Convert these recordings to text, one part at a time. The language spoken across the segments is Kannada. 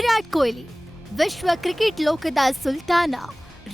ವಿರಾಟ್ ಕೊಹ್ಲಿ, ವಿಶ್ವ ಕ್ರಿಕೆಟ್ ಲೋಕದ ಸುಲ್ತಾನ.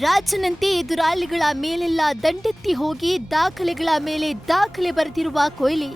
ರಾಜನಂತೆ ಎದುರಾಳಿಗಳ ಮೇಲೆಲ್ಲ ದಂಡೆತ್ತಿ ಹೋಗಿ ದಾಖಲೆಗಳ ಮೇಲೆ ದಾಖಲೆ ಬರೆದಿರುವ ಕೊಹ್ಲಿ,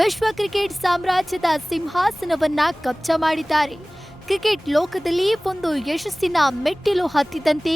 ವಿಶ್ವ ಕ್ರಿಕೆಟ್ ಸಾಮ್ರಾಜ್ಯದ ಸಿಂಹಾಸನವನ್ನ ಕಬ್ಜ ಮಾಡಿದ್ದಾರೆ. ಕ್ರಿಕೆಟ್ ಲೋಕದಲ್ಲಿ ಒಂದು ಯಶಸ್ಸಿನ ಮೆಟ್ಟಿಲು ಹತ್ತಿದಂತೆ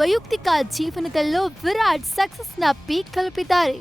ವೈಯಕ್ತಿಕ ಜೀವನದಲ್ಲೂ ವಿರಾಟ್ ಸಕ್ಸಸ್ನ ಪೀಕ್ ತಲುಪಿದ್ದಾರೆ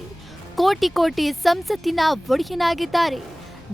ಕೋಟಿ ಕೋಟಿ ಸಂಸತ್ತಿನ ಒಡೆಯನಾಗಿದ್ದಾರೆ.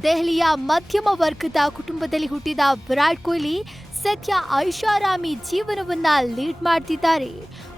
ದೆಹಲಿಯ ಮಧ್ಯಮ ವರ್ಗದ ಕುಟುಂಬದಲ್ಲಿ ಹುಟ್ಟಿದ ವಿರಾಟ್ ಕೊಹ್ಲಿ ಸದ್ಯ ಐಷಾರಾಮಿ ಜೀವನವನ್ನ ಲೀಡ್ ಮಾಡ್ತಿದ್ದಾರೆ.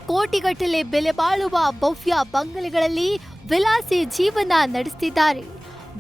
ಕೋಟಿಗಟ್ಟಲೆ ಬೆಲೆ ಬಾಳುವ ಭವ್ಯ ಬಂಗಲೆಗಳಲ್ಲಿ ವಿಲಾಸಿ ಜೀವನ ನಡೆಸ್ತಿದ್ದಾರೆ.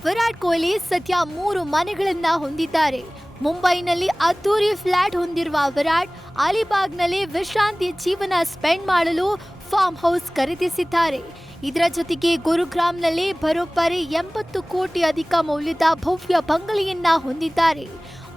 ವಿರಾಟ್ ಕೊಹ್ಲಿ ಸದ್ಯ ಮೂರು ಮನೆಗಳನ್ನ ಹೊಂದಿದ್ದಾರೆ. ಮುಂಬೈನಲ್ಲಿ ಅದ್ದೂರಿ ಫ್ಲಾಟ್ ಹೊಂದಿರುವ ವಿರಾಟ್ ಅಲಿಬಾಗ್ನಲ್ಲಿ ವಿಶ್ರಾಂತಿ ಜೀವನ ಸ್ಪೆಂಡ್ ಮಾಡಲು ಫಾರ್ಮ್ ಹೌಸ್ ಖರೀದಿಸಿದ್ದಾರೆ. ಇದರ ಜೊತೆಗೆ ಗುರುಗ್ರಾಮ್ನಲ್ಲಿ ಬರೋಬ್ಬರಿ ಎಂಬತ್ತು ಕೋಟಿ ಅಧಿಕ ಮೌಲ್ಯದ ಭವ್ಯ ಬಂಗಲೆಯನ್ನ ಹೊಂದಿದ್ದಾರೆ.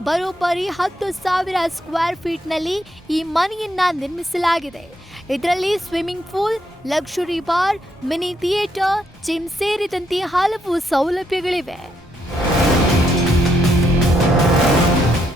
ಬರೋಬ್ಬರಿ ಹತ್ತು ಸಾವಿರ ಸ್ಕ್ವೇರ್ ಫೀಟ್ನಲ್ಲಿ ಈ ಮನೆಯನ್ನ ನಿರ್ಮಿಸಲಾಗಿದೆ. ಇದರಲ್ಲಿ swimming pool luxury bar, mini theatre, gym ಸೇರಿದಂತೆ ಹಲವು ಸೌಲಭ್ಯಗಳಿವೆ.